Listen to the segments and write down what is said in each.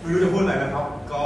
ไม่รู้จะพูดอะไรนะครับ ก็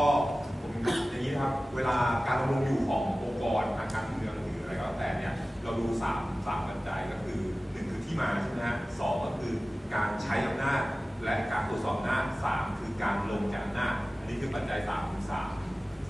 ผมอย่างนี้นะครับ เวลาการดำรงอยู่ขององค์กรทางการเมืองหรืออะไรก็แล้วแต่เนี่ย เราดูสามสามปัจจัยก็คือหนึ่งคือที่มาใช่ไหมฮะสองก็คือการใช้อำนาจและการตรวจสอบอำนาจสามคือการลงจากอำนาจอันนี้คือปัจจัยสามสาม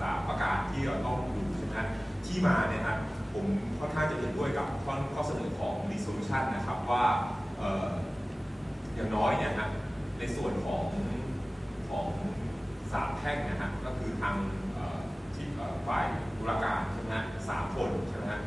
สามประการที่เราต้องดูใช่ไหมฮะที่มาเนี่ยฮะผมค่อนข้างจะเห็นด้วยกับข้อเสนอของ resolution นะครับว่าเอ่ออย่างน้อยเนี่ยฮะในส่วนของของสามแท่งนะฮะก็คือทางเอ่อที่เอ่อฝ่ายตุลาการใช่ไหมฮะสามคนใช่ไหมฮะ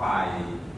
ฝ่าย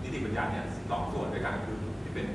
นิติบัญญัติเนี่ยสองส่วนด้วยกันคือที่เป็น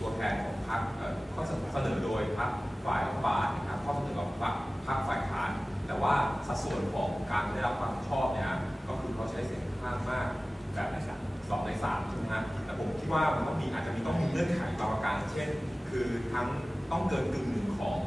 ตัวแทนของพรรคเอ่อข้อเสนอโดยพรรค ฝ่ายรัฐบาลนะครับข้อเสนอของพรรคพรรคฝ่ายค้านแต่ว่าสัดส่วนของการได้รับความชอบเนี่ยก็คือเขาใช้เสียงข้างมากแบบไหนสักสองในสามใช่ไหมฮะแต่ผมคิดว่ามันต้องมีอาจจะมีต้องมีเงื่อนไขบางประการเช่น คือทั้งต้องเกินกึ่งหนึ่งของ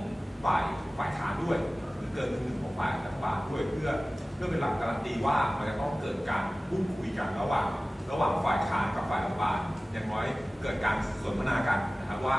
ฝ่ายฝ่ายค้านด้วยหรือเกินกึ่งหนึ่งของฝ่ายรัฐบาลด้วยเพื่อเพื่อเป็นหลักการันตีว่ามันจะต้องเกิดการพูดคุยกันระหว่างระหว่างฝ่ายค้านกับฝ่ายรัฐบาลอย่างน้อย เกิดการสนทนากันนะครับว่า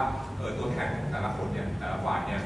ตัวแทนของแต่ละคนเนี่ยแต่ละฝ่ายเนี่ย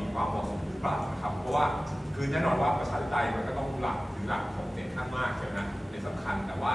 มีความเหมาะสมหรือเปล่านะครับเพราะว่าคือแน่นอนว่าประชาธิปไตยมันก็ต้องหลักถือหลักของเสียงข้างมากใช่ไหมเป็นสำคัญแต่ว่า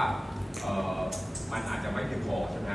มันอาจจะไม่เพียงพอใช่ไหม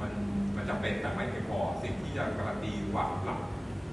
มันมันจะเป็นแต่ไม่เพียงพอสิ่งที่จะการันตีว่าหลัก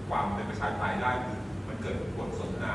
ความเป็นประชาธิปไตยได้คือมันเกิดบทสนทนา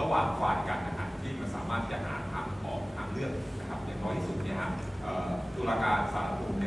ระหว่างฝ่ายกันนะครับที่มันสามารถจะหาทางออกทางเลือกนะครับอย่างน้อยที่สุดเนี่ยครับเอ่อตุลาการสารรัฐธรรม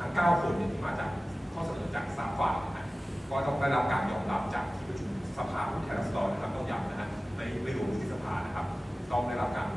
ทั้ง 9 คนเนี่ยที่มาจากข้อเสนอจากสามฝ่ายนะฮะก็ต้องได้รับการยอมรับจากที่ประชุมสภาผู้แทนราษฎรนะครับต้องย้ำนะฮะไม่ไม่รวงที่สภานะครับ ต้องได้รับการ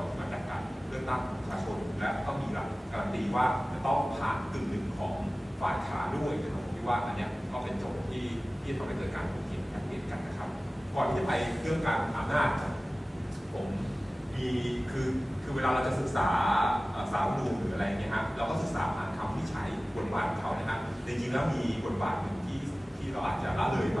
จริงๆแล้วมีบทบาทหนึ่งที่ที่เราอาจจะละเลยไป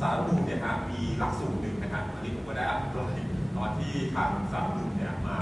สารรัฐธรรมนูญเนี่ยครับมีหลักสูตรหนึ่งนะครับอันนี้ผมก็ได้อภิปรายตอนที่ทางสารรัฐธรรมนูญเนี่ยมา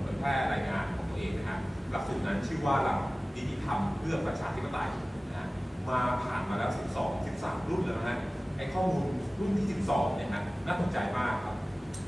เผยแพร่รายงานของตัวเองนะครับหลักสูตรนั้นชื่อว่าหลักนิติธรรมเพื่อประชาธิปไตยนะฮะมาผ่านมาแล้ว 12 13 รุ่นแล้วนะฮะไอ้ข้อมูลรุ่นที่ 12 เนี่ยฮะน่าสนใจมากครับ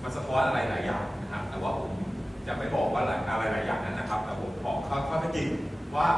มันสะท้อนอะไรหลายอย่างนะครับแต่ว่าผมจะไม่บอกว่าอะไรหลายอย่างนั้นนะครับแต่ผมบอกข้อข้อเท็จจริงว่า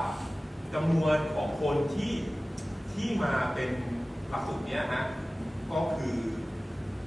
จำนวนของคนที่ที่มาเป็นหลักสูตรเนี้ยฮะก็คือ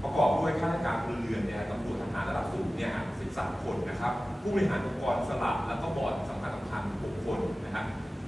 ประกอบด้วยข้าราชการพลเรือนเนี่ยตำรวจทหารระดับสูงเนี่ยฮะ13คนนะครับ ผู้บริหารองค์กรสลับแล้วก็บอร์ดสำคัญสำคัญ6คนนะครับ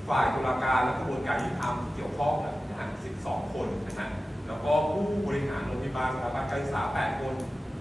ฝ่ายตุลาการและกระบวนการยุติธรรมที่เกี่ยวข้องนะฮะ12คนนะฮะแล้วก็ผู้บริหารโรงพยาบาลสถาบันการศึกษา8คน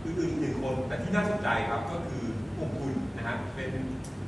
อื่นๆอีกหนึ่งคน แต่ที่น่าสนใจครับก็คือกลุ่มทุนนะฮะเป็น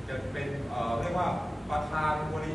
จะเป็นเอ่อเรียกว่าประธานบริ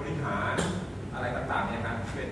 บริหารอะไรต่างๆเนี่ยครับเป็น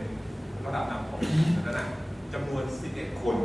ระดับนำของนั้นนะจำนวน 11 คน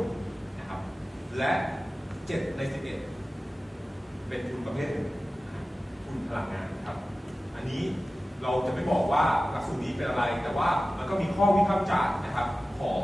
นะครับ และ 7 ใน 11 เป็นทุนประเภททุนพลังงานครับ อันนี้เราจะไม่บอกว่าหลักสูตรนี้เป็นอะไร แต่ว่ามันก็มีข้อวิพากษ์วิจารณ์นะครับของ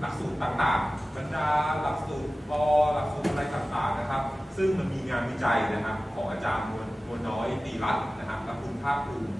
หลักสูตรต่างๆ บรรดาหลักสูตรปอหลักสูตรอะไรต่างๆนะครับ ซึ่งมันมีงานวิจัยนะครับ ของอาจารย์นวลนวลน้อยตีรัตน์นะครับและคุณภาคภูมิ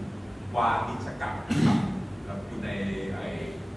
วานิชกรรมครับอยู่ในไอ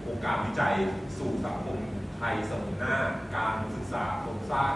โครงการวิจัยสู่สังคมไทยสมุนหน้า การศึกษาโครงสร้าง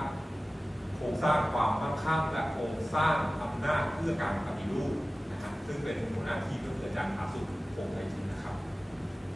โครงสร้างความมั่งคั่งและโครงสร้างอำนาจเพื่อการปฏิรูปนะครับซึ่งเป็นหัวหน้าทีมก็คืออาจารย์ผาสุขคงไทยจินนะครับ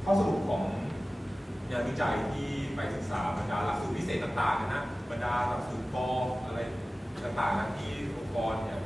ข้อสรุปของงานวิจัยที่ไปศึกษาบรรดาหลักสูตรพิเศษต่างๆนะฮะบรรดาหลักสูตรปออะไรต่างๆนะที่องค์กรเนี่ย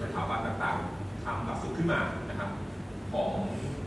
สถาบันต่างๆทำหลักสูตรขึ้นมานะครับ ของ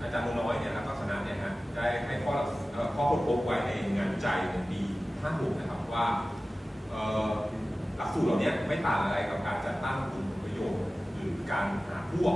อาจารย์น้อยเนี่ยแล้วก็คณะเนี่ยฮะได้ให้ข้อข้อค้นพบไว้ในงานวิจัยในปี56นะครับว่าหลักสูตรเหล่านี้ไม่ต่างอะไรกับการจัดตั้งกลุ่มผลประโยชน์หรือการหาพวก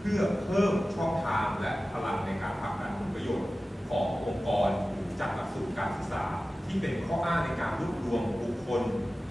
เพื่อเพิ่มช่องทางและพลังในการผลักดันผลประโยชน์ขององค์กรหรือจัดหลักสูตรการศึกษา ที่เป็นข้ออ้างในการรวบรวมบุคคล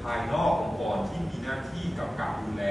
ภายนอกองค์กรที่มีหน้าที่กำกับดูแล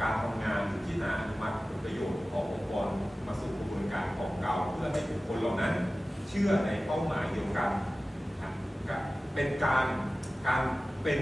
การทำงานหรือพิจารณาอนุมัติ คคลเหล่านั้น เชื่อในเป้าหมายเดียวกัน เป็นการการเป็น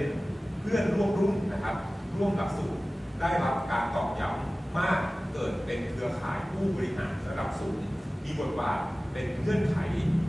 เพื่อนร่วมรุ่นนะครับ ร่วมหลักสูตรได้รับการตอบย้ำมากเกิดเป็นเครือข่ายผู้บริหารระดับสูง มีบทบาทเป็นเงื่อนไข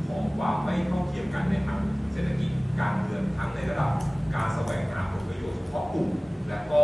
ของความไม่เท่าเทียมทียมกันในทางเศรษฐกิจการเมืองทั้งในระดับการแสวงหาผลประโยชน์เฉพาะกลุ่มและก็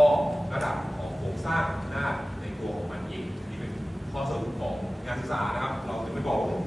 ระดับของโครงสร้างอำนาจในตัวของมันเองนี่เป็นข้อสรุปของงานศึกษานะครับ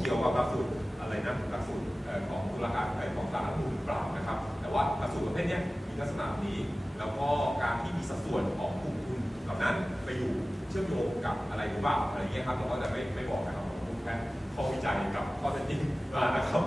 เกี่ยวกับหลักสูตรอะไรนะหลักสูตรเอ่อของตุลาการเอ่อของศารัฐธรรมนูญหรือเปล่านะครับ แต่ว่าหลักสูตรประเภทนี้มีลักษณะนี้ แล้วก็การที่มีสัดส่วนของกลุ่มทุนเหล่านั้นไปอยู่เชื่อมโยงกับอะไรหรือเปล่าอะไรเงี้ยครับเราก็จะไม่ไม่บอกนะครับผมพูดแค่ข้อวิจัยกับข้อเท็จจริงมานะครับ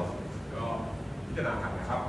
ก็พิจารณากันนะครับ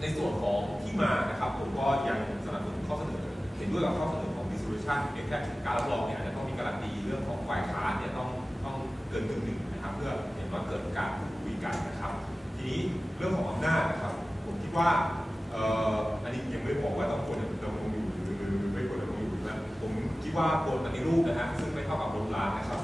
ในส่วนของที่มานะครับผมก็ยังสนับสนุนข้อเสนอเห็นด้วยกับข้อเสนอของ dissolution เพียงแค่การรับรองเนี่ยอาจจะต้องมีการันตีเรื่องของฝ่ายค้านเนี่ยต้องต้องเกินกึ่งหนึ่งนะครับเพื่อ เห็นว่าเกิดการพูดคุยกันนะครับ ทีนี้เรื่องของอำนาจนะครับ ผมคิดว่าอันนี้ยังไม่บอกว่าต้องควรดำรงอยู่หรือหรือไม่ควรดำรงอยู่นะผมคิดว่าควรปฏิรูปนะฮะซึ่งไม่เท่ากับล้มล้างนะครับ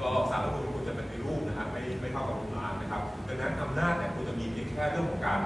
ก็สารรัฐธรรมนูญควรจะเป็นในรูปนะครับไม่ไม่เท่ากับล้มล้างนะครับดังนั้นอำนาจเนี่ยควรจะมีเพียงแค่เรื่องของการ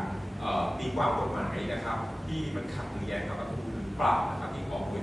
ตีความกฎหมายนะครับ ที่มันขัดหรือแย้งกับรัฐธรรมนูญหรือเปล่านะครับที่ออกโดย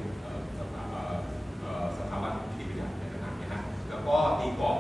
สถาเอ่อเอ่อสถาบันนิติบัญญัติในต่างๆนะฮะแล้วก็ตีกรอบ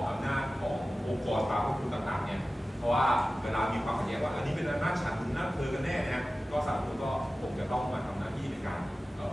อำนาจขององค์กรตามรัฐธรรมนูญต่างๆเนี่ยเพราะว่าเวลามีความขัดแย้งว่าอันนี้เป็นอำนาจฉันหรืออำนาจเธอกันแน่นะก็สารนูนก็คงจะต้องมาทำหน้าที่ในการ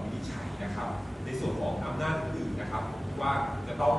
วินิจฉัยนะครับ ในส่วนของอำนาจอื่นๆนะครับผมคิดว่าจะต้อง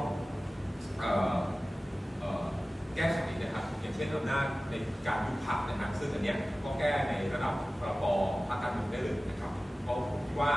แก้ไขนะครับอย่างเช่นอำนาจในการยุบพรรคนะครับซึ่งอันเนี้ยก็แก้ในระดับพรบพรรคการเมืองได้เลยนะครับเพราะผมคิดว่า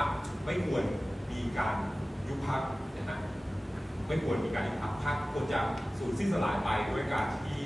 ไม่ควรมีการยุบพรรคนะฮะ ไม่ควรมีการยุบพรรคพรรคควรจะสูญสิ้นสลายไปด้วยการที่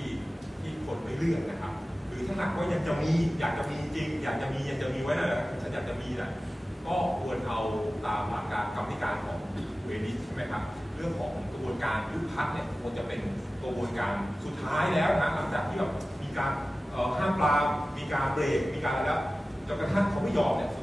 ที่คนไม่เลือกนะครับ หรือถ้าหากว่ายังจะมีอยากจะมีจริง อยากจะมีอยากจะมีไว้นะฉันอยากจะมีนะก็ควรเอาตามหลักการกรรมธิการของเวนิสใช่ไหมครับเรื่องของกระบวนการยุบพักเนี่ยควรจะเป็นกระบวนการสุดท้ายแล้วนะหลังจากที่แบบมีการห้ามปรามมีการเบรกมีการอะไรแล้วจนกระทั่งเขาไม่ยอมเนี่ยสุดท้าย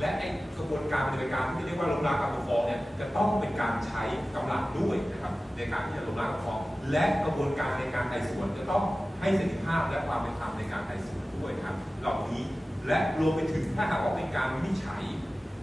และไอ้กระบวนการปฏิบัติการที่เรียกว่าล้มล้างการปกครองเนี่ยจะต้องเป็นการใช้กำลังด้วยนะครับในการที่จะล้มล้างการปกครอง และกระบวนการในการไต่สวนจะต้องให้เสรีภาพและความเป็นธรรมในการไต่สวนด้วยครับเหล่านี้และรวมไปถึงถ้าหากว่าเป็นการวินิจฉัย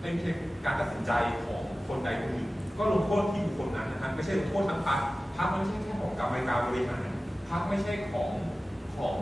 เป็นเพียงการตัดสินใจของคนใดคนหนึ่งก็ลงโทษที่บุคคลนั้นนะครับไม่ใช่ลงโทษทั้งพรรคพรรคไม่ใช่แค่ของกรรมการบริหารพรรคไม่ใช่ของของ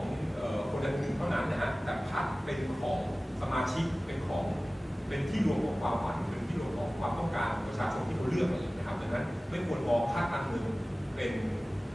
คนใดคนหนึ่งเท่านั้นนะฮะแต่พรรคเป็นของสมาชิกเป็นของ เป็นที่รวมของความหวังเป็นที่รวมของความต้องการของประชาชนที่เขาเลือกมาเองนะครับดังนั้นไม่ควรมองพรรคการเมืองเป็น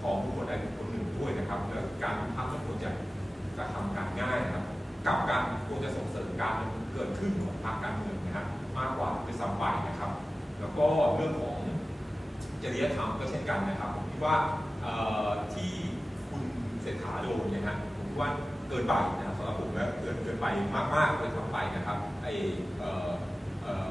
ของบุคคลใดบุคคลหนึ่งด้วยนะครับและการยุบพรรคก็ควรจะกระทำการง่ายนะครับกับการควรจะส่งเสริมการเกิดขึ้นของพรรคการเมืองนะครับมากกว่าเป็นสัมไปนะครับ แล้วก็เรื่องของจริยธรรมก็เช่นกันนะครับผมคิดว่า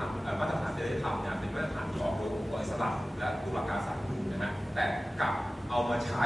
ธรรมมาตรฐานจริยธรรมเนี่ยเป็นมาตรฐานที่ออกโดยองค์กรอิสระและตุลาการศาลหนูนะฮะแต่กลับเอามาใช้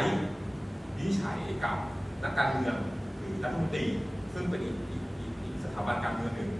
วิจัยกับนักการเมืองหรือรัฐมนตรีซึ่งเป็นอีกอีกอีกสถาบันการเมืองหนึ่ง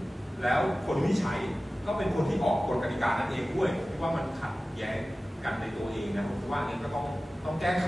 แล้วคนวิจัยก็เป็นคนที่ออกกฎกติกานั้นเองด้วยผมคิดว่ามันขัดแย้งกันในตัวเองนะผมคิดว่าอันนี้ก็ต้องต้องแก้ไข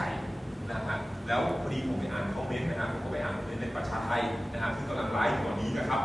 นะฮะแล้วพอดีผมไปอ่านคอมเมนต์นะครับผมก็ไปอ่านคอมเมนต์ในประชาไทยนะฮะซึ่งกำลังไลฟ์อยู่ตอนนี้นะครับ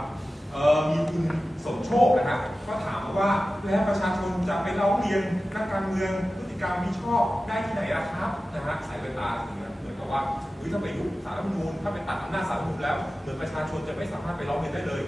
มีคุณสมโชคนะครับก็ถามมาว่าแล้วประชาชนจะไปร้องเรียนนักการเมืองพฤติกรรมมิชอบได้ที่ไหนล่ะครับนะฮะสายเวลาถึงนเหมือนกับว่าเฮ้ยถ้าไปยุบสารรัฐมนูญถ้าไปตัดอำนาจสารรัฐมนูญแล้วเหมือนประชาชนจะไม่สามารถไปร้องเรียนได้เลย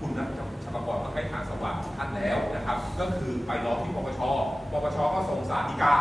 คุณนัทชกรก็ให้ทางสว่างท่านแล้วนะครับ ก็คือไปร้องที่ปปชปปชก็ส่งสารดีกา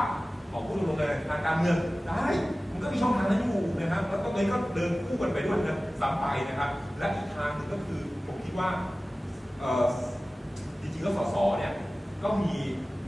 ของผู้ดำรงทางการเมืองได้มันก็มีช่องทางนั้นอยู่นะครับแล้วก็เลยก็เดินคู่กันไปด้วยนะสามไปนะครับ และอีกทางหนึ่งก็คือ ว่าจริงๆแล้วสสเนี่ยก็มี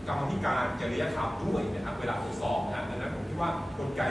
กรรมธิการจริยธรรมด้วยนะครับเวลาตรวจสอบนะดังนั้นผมคิดว่ากลไก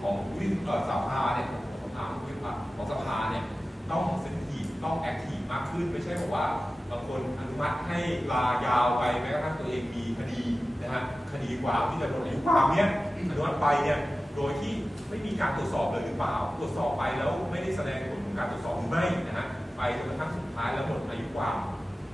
ของวิเอ่อสภาเนี่ยของสภาของสภาเนี่ยต้องเซนทีฟต้องแอคทีฟมากขึ้น ไม่ใช่บอกว่าบางคนอนุมัติให้ลายาวไปแม้กระทั่งตัวเองมีคดีนะฮะคดีความที่จะหมดอายุความเนี้ยอนุมัติไปเนี่ยโดยที่ไม่มีการตรวจสอบเลยหรือเปล่า ตรวจสอบไปแล้วไม่ได้แสดงผลของการตรวจสอบหรือไม่นะฮะ ไปจนกระทั่งสุดท้ายแล้วหมดอายุความ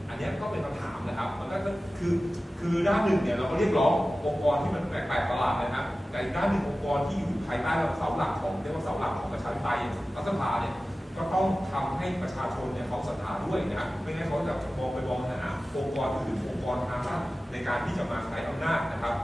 อันนี้ก็เป็นคำถามนะครับ มันก็คือคือด้านหนึ่งเนี่ยเราก็เรียกร้ององค์กรที่มันแปลกๆประหลาดนะครับแต่อีกด้านหนึ่งองค์กรที่อยู่ภายใต้เสาหลักของเรียกว่าเสาหลักของประชาธิปไตยรัฐสภาเนี่ยก็ต้องทำให้ประชาชนเนี่ยเขาศรัทธาด้วยนะครับไม่งั้นเขาจะมองไปมองหาองค์กรอื่นองค์กรทางรัฐในการที่จะมาใช้อำนาจนะครับ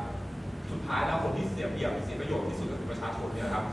สุดท้ายแล้วคนที่เสียเปรียบเสียประโยชน์ที่สุดก็คือประชาชนเนี่ยครับ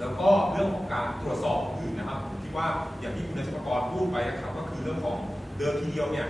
แล้วก็เรื่องของการตรวจสอบอื่นนะครับ ว่าอย่างที่คุณนายชกรพูดไปนะครับก็คือเรื่องของเดิมทีเดียวเนี่ย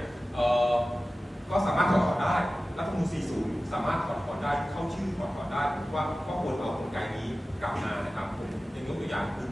ก็สามารถถอดถอนได้รัฐธรรมนูญ40 สามารถถอดถอนได้เข้าชื่อถอดถอนได้ผมว่าก็ควรเอากลไกนี้กลับมานะครับผมยังยกตัวอย่างคุณ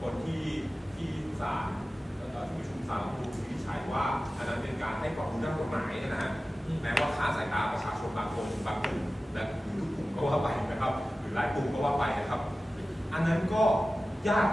คนที่ที่ศาลที่ประชุมศาลรัฐธรรมนูญวินิจฉัยว่าอันนั้นเป็นการให้ความรู้ด้านกฎหมายนะฮะแม้ว่าค้าสายตาประชาชนบางคนบางกลุ่มและหรือทุกกลุ่มก็ว่าไปนะครับ หรือหลายกลุ่มก็ว่าไปนะครับ อันนั้นก็ยาก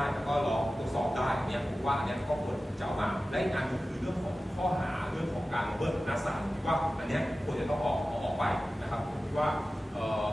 ได้แล้วก็ร้องตรวจสอบได้เนี่ยผมว่าอันเนี้ยก็ควรจะเอามาและอีกอันหนึงคือเรื่องของข้อหาเรื่องของการละเมิดอำนาจศาลผมว่าอันเนี้ยควรจะต้องออกออกไปนะครับผมคิดว่าเออ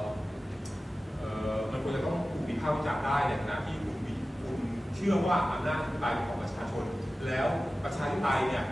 เออมันควรจะต้องถูกวิพากษ์วิจารณ์ได้ในขณะที่คุณคุณเชื่อว่าอำนาจอธิปไตยเป็นของประชาชน แล้วประชาธิปไตยเนี่ย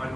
มัน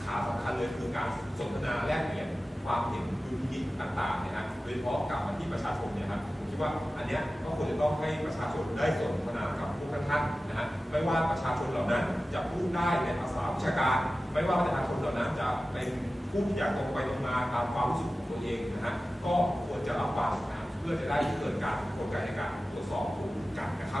ขาสำคัญเลยคือการสนทนาแลกเปลี่ยนความเห็นดุลพินิจต่างๆเนี่ยนะโดยเฉพาะกลับมาที่ประชาชนเนี่ยครับ ดว่าอันเนี้ยก็ควรจะต้องให้ประชาชนได้สนทนากับพวกท่านๆนะฮะไม่ว่าประชาชนเหล่านั้นจะพูดได้ในภาษาวิชาการ ไม่ว่าประชาชนเหล่านั้นจะเป็นผู้อยากตรงไปตรงมาตามความรู้สึกของตัวเองนะฮะก็ควรจะรับฟังนะเพื่อจะได้เกิดการกลไกในการตรวจสอบภูมิคุ้มกันนะครั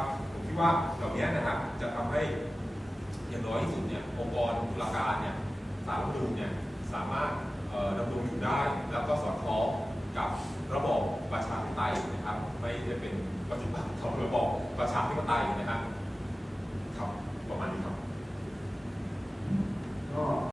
บผมคิดว่าเหล่านี้นะครับจะทำให้อย่างน้อยที่สุด